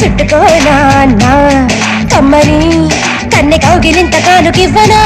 చుట్టుకోనా నా కమ్మని కన్నె కౌగిలింత కానుకివ్వనా?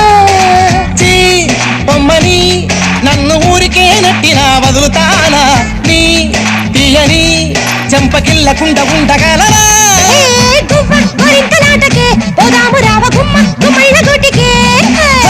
బొమ్మని నన్ను ఊరికే నట్టినా వదులుతానా? నీ తీయని చెంపకిల్లకుండా రావ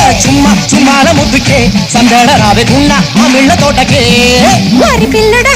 ఆ చుమ్మ చుమ్మాల ముద్దుకే సందడ రావకుండా మా మిళ్ళ తోటకే. మరి పిల్లడా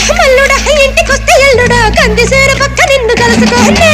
నిన్ను కలుసుకోనా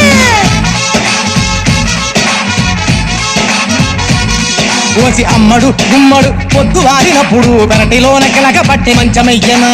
అమ్మడు గుమ్మడు పొద్దు వారినప్పుడు పెరటిలోన కిలక పట్టి మంచమయ్యనా!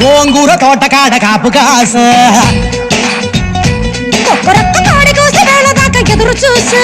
గోంగూర తోట కాడ కాపు కాస ఎదురు చూసే!